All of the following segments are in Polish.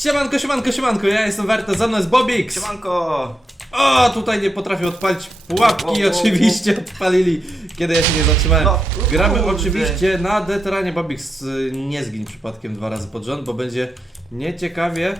Siemanko, siemanko, siemanko, ja jestem Werta, za mną jest Bobix. Siemanko! O, tutaj nie potrafię odpalić pułapki, O, o, o, oczywiście odpalili, kiedy ja się nie zatrzymałem. No, Gramy kurde. oczywiście na Deteranie Bobix, y, nie zgiń przypadkiem dwa razy pod rząd, bo będzie nieciekawie.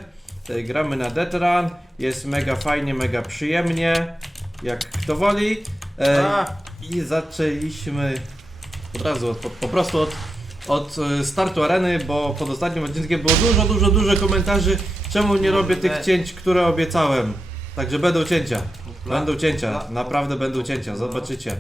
Tutaj gramy na Deteran, jest mega fajnie, mega przyjemnie, jak kto woli. E, A. I zaczęliśmy od razu, od, po, po prostu od, od e, startu areny, bo pod ostatnim odcinkiem było dużo, dużo, dużo komentarzy, czemu nie robię tych cięć, które obiecałem. Także będą cięcia. Będą cięcia, naprawdę będą cięcia, zobaczycie.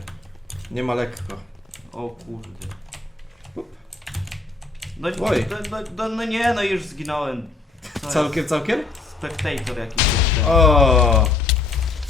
Nie ma lekko. O kurde. No, Oj. no, no, no, no nie, no już zginąłem. To Całkiem, całkiem? jest Spectator jakiś jeszcze. O,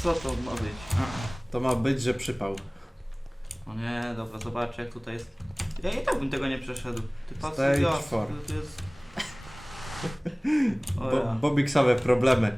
Co to ma być? to ma być, że przypał. O nie, dobra, zobaczę jak tutaj jest. Ja i tak bym tego nie przeszedł. Ty patrz, Stage ja, four. to jest... O Bo, ja. Bobiksowe problemy.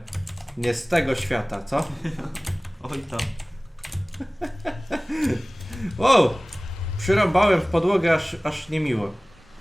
Nie z tego świata, co? Oj tam. Wow! Przyrąbałem w podłogę aż, aż niemiło.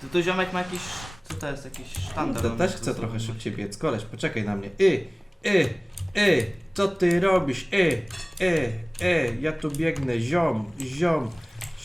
Ty to ziomek ma jakiś... Co to jest? Jakiś sztandar. Kurde, mam też chcę trochę szybciej biec. Koleś, poczekaj na mnie. Y, y, y, co ty robisz? Y, y, y, ja tu biegnę. Ziom, ziom,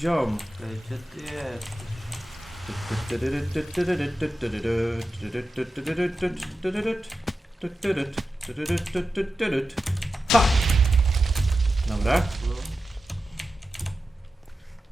ziom. Czekaj, Gdzie ty jest? Ha! Dobra.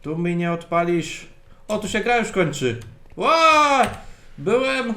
Tu mi nie odpalisz. O, tu się gra już kończy. Ła! Byłem...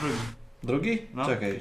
Drugi. Drugi? No, Czekaj.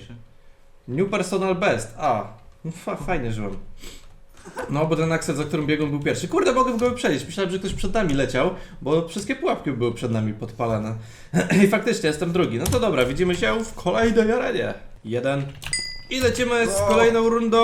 New personal best. A, no fa fajnie żyłem. No, bo ten Axel, za którym biegłem, był pierwszy. Kurde, mogę w go przejść. Myślałem, że ktoś przed nami leciał, bo wszystkie pułapki były przed nami podpalane. I faktycznie jestem drugi. No to dobra, widzimy się w kolejnej arenie. Jeden. I lecimy z kolejną rundą.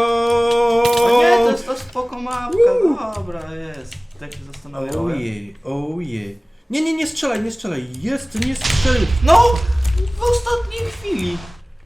O nie, to jest to spoko mapka. Dobra, jest. Tak się zastanawiałem. Ojej, ojej. Nie, nie, nie strzelaj, nie strzelaj. Jest, nie strzelaj. No! W ostatniej chwili!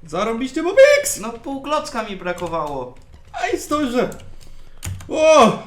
Zarąbiście Bobix! No pół klocka mi brakowało. Aj, zdążę. O!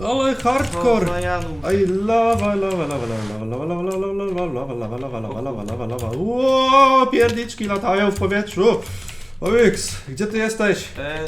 Ale hardcore. O, love, I love, I love, love, love, love, love, love, love, love, love, love, love, love, love. Ło, pierniczki latają w powietrzu. Owix, gdzie ty jesteś? E,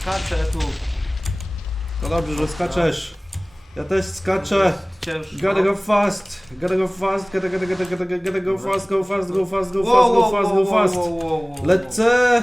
skaczę tu. No dobrze, że skaczesz. Ja też skaczę. Ciężko. Gotta go fast. Gotta go fast. Gotta, gotta, gotta, gotta, gotta go fast, go fast, go fast, go fast, go fast, go fast. Lecę.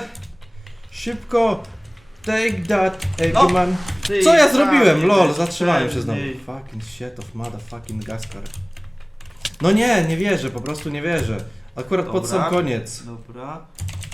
Szybko. Take that, Eggman. Ty, Co ja tak, zrobiłem? Lol, zatrzymałem się znowu. Fucking shit of motherfucking Gaskar. No nie, nie wierzę, po prostu nie wierzę. Akurat pod sam koniec. Dobra.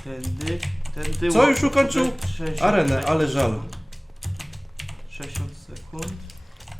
Tędy, tędy. Co, już ukończył? 60 Arenę, ale żal. 60 sekund.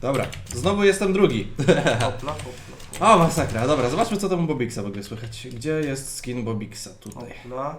Dobra, znowu jestem drugi. Hopla, hopla, hopla. O, masakra. Dobra, zobaczmy co tam u Bobixa w ogóle słychać. Gdzie jest skin Bobixa? Tutaj. Hopla.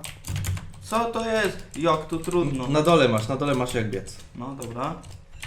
Co to jest? Jak tu trudno. Na dole masz, na dole masz jak biec. No dobra.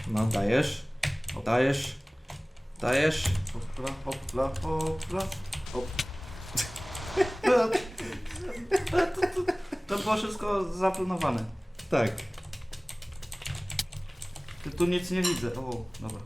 No, dajesz. Dajesz. Dajesz. Hopla, hopla, hopla. Hop. To, to, to było wszystko zaplanowane. Tak. Ty tu nic nie widzę. O, dobra.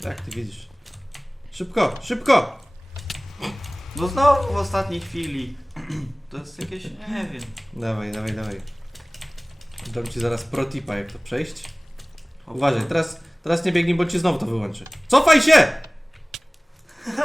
Jak ty widzisz. Szybko, szybko! No znowu w ostatniej chwili. To jest jakieś, nie wiem. Dawaj, dawaj, dawaj. Dam ci zaraz protipa jak to przejść. Uważaj, teraz, teraz nie biegnij, bo ci znowu to wyłączy. Cofaj się!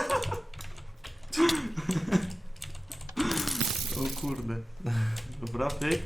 O kurde. Dobra, pyk.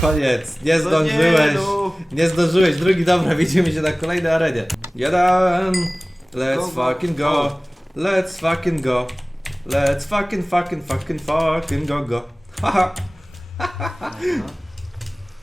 Koniec, nie No zdążyłeś. Nie, no. Nie zdążyłeś, drugi, dobra, widzimy się na kolejnej arenie. Jeden. Let's Go, go. fucking go. Let's fucking go. Let's fucking fucking fucking fucking go go. Haha,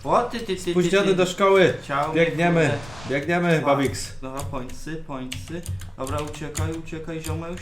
O, ty, ty, ty, ty, spóźniony ty. do szkoły. Ciao Biegniemy, kurde. biegniemy, A. Babix. Dobra, pońcy, pońcy. Dobra, uciekaj, uciekaj, ziomeś.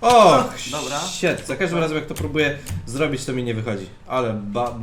Och, Dobra. shit, za każdym razem jak to próbuję zrobić, to mi nie wychodzi. Ale ba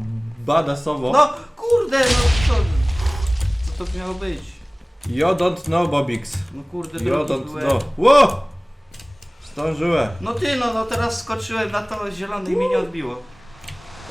badasowo. No, kurde, no co? Co to miało być? You don't know, Bobix. No kurde, You drugi don't byłem. know. Ło! Zdążyłem. No ty, no, no teraz skoczyłem na to zielone i mi nie odbiło.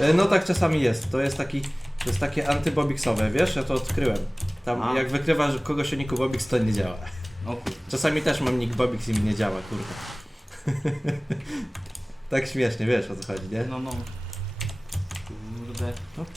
E, No tak czasami jest. To jest taki, to jest takie antybobixowe, wiesz? Ja to odkryłem. Tam A. jak wykrywasz kogoś o niku Bobix, to nie działa. O. Czasami też mam nick Bobix i mi nie działa, kurde. tak śmiesznie, wiesz o co chodzi, nie? No, no. kurde. Hop,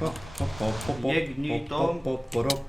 hop, hop, hop, hop, Biegnij hop, to. hop, hop, porop.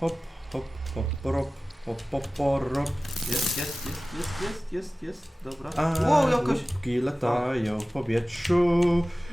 Hop, hop, hop, porop. Hop, hop, porop. Jest, jest, jest, jest, jest, jest, jest. Dobra. A Wow, jakoś... łupki latają w powietrzu.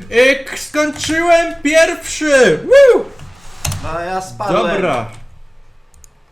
I skończyłem pierwszy! Woo! No ja spadłem. Dobra.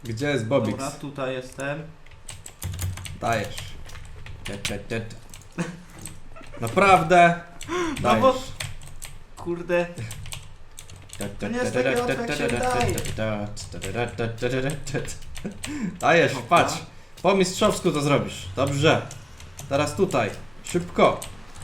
Gdzie jest Bobix? Dobra, tutaj jestem. Dajesz. Te, te, te. Naprawdę? No Dajesz. bo- Kurde. To nie jest takie łatwe, jak się wydaje. Dajesz, patrz. Po mistrzowsku to zrobisz. Dobrze. Teraz tutaj. Szybko.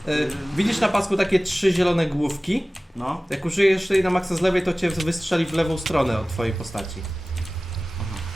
Y, widzisz na pasku takie trzy zielone główki? No. Jak użyjesz jej na maksa z lewej, to cię wystrzeli w lewą stronę od twojej postaci.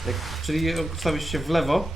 Jak, czyli ustawisz się w lewo,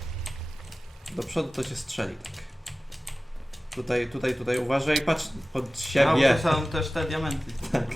do przodu to cię strzeli. Tak. Tutaj, tutaj, tutaj uważaj, patrz pod siebie. Ja, są też te diamenty. Tak.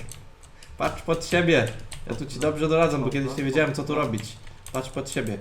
Patrz pod siebie. Ja tu ci dobrze doradzam, bo kiedyś nie wiedziałem co tu robić. Patrz pod siebie.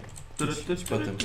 Idź, potem.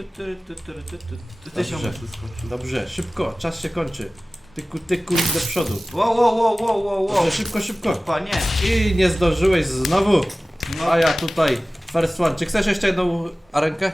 ty, się Dobrze. Dobrze, szybko, czas się kończy. Tyku, tyku do przodu. Wow, wow, wow, wow, wow, wow. Dobrze, szybko, szybko. Opa, nie. I nie zdążyłeś znowu. No, A ja tutaj, first one. Czy chcesz jeszcze jedną arenkę?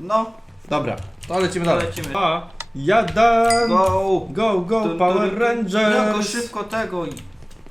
no, Dobra, to lecimy To dalej. lecimy. A, jadam! Go, go. go, dun, Power dun. Rangers! Jak go szybko tego i...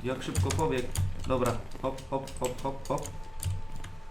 Jak szybko pobiegł. Dobra, hop, hop, hop, hop, hop.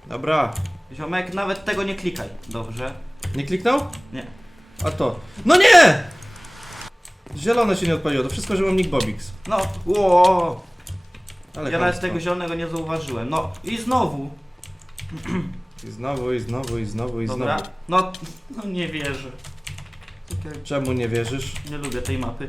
Dobra, Ziomek, nawet tego nie klikaj. Dobrze. nie kliknął? Nie. A to. No nie! Zielone się nie odpaliło, to wszystko, że mam Nick Bobix. No, wow. Ale Ja nawet chamstwo. tego zielonego nie zauważyłem. No, i znowu. I znowu, i znowu, i znowu, i Dobra. znowu. No, no nie wierzę. Czemu nie wierzysz? Nie lubię tej mapy.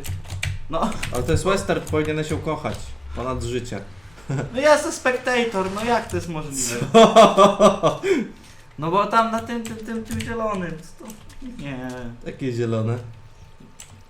No, Ale to jest western, powinieneś ją kochać. Ponad życie. No ja jestem spectator, no jak to jest możliwe? No bo tam na tym, tym, tym, tym zielonym. To... Nie. Jakie zielone?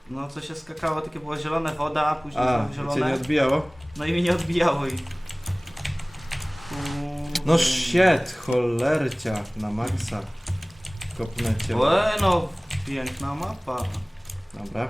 No co się skakało, takie było zielone woda, a później A, znowu cię nie zielone. odbijało? No i mi nie odbijało i... No shit, cholercia na maksa. Kopnę cię. No, piękna mapa. Dobra.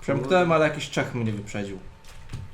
Przemknąłem, ale jakiś Czech mnie wyprzedził.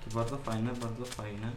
To bardzo fajne, bardzo fajne.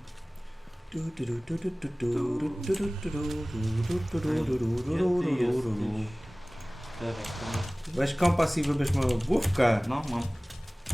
Weź kompas i wybierz moją główkę. No, mam.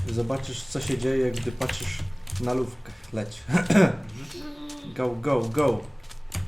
Zobaczysz co się dzieje, gdy patrzysz na lówkę. Leć. Go, go, go.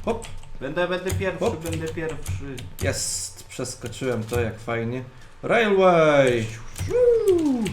Hop. Będę, będę pierwszy, Hop. będę pierwszy. Jest. Przeskoczyłem to jak fajnie. Railway. Woo.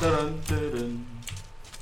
Tyryn, tyryn.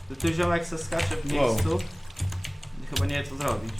Tu- Tu ziomek se skacze w Wow. miejscu. I Chyba nie wie co zrobić.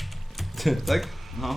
tak? No.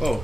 O.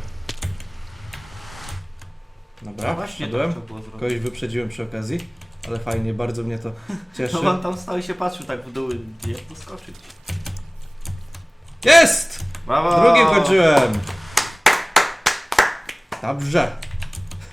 Dobra, właśnie to wszedłem. trzeba było zrobić. Kogoś wyprzedziłem przy okazji, ale fajnie, bardzo mnie to cieszy. No on tam stał i się patrzył tak w dół jak tu skoczyć. Jest! Brawo! Drugim kończyłem! Dobrze.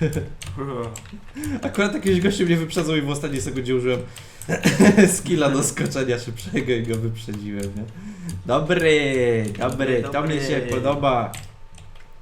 Akurat jakiś gościu mnie wyprzedzał i w ostatniej sekundzie użyłem skilla do skoczenia szybszego i go wyprzedziłem, nie? Dobry, dobry, to Dobry. mi się podoba.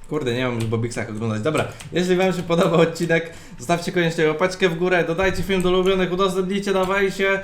Kurde, nie mam już Bobixach oglądać. Dobra, jeśli wam się podobał odcinek, zostawcie koniecznie łapeczkę w górę, dodajcie film do ulubionych, udostępnijcie, dawajcie.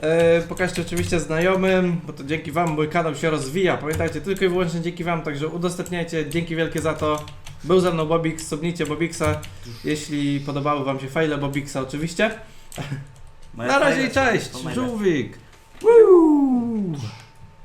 E, pokażcie oczywiście znajomym, bo to dzięki wam mój kanał się rozwija. Pamiętajcie, tylko i wyłącznie dzięki wam, także udostępniajcie. Dzięki wielkie za to. Był ze mną Bobix, subnijcie Bobixa, jeśli podobały wam się fajle Bobixa oczywiście. Moja Na razie i cześć, żółwik! Woo!